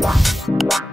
Wow.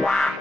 Wow.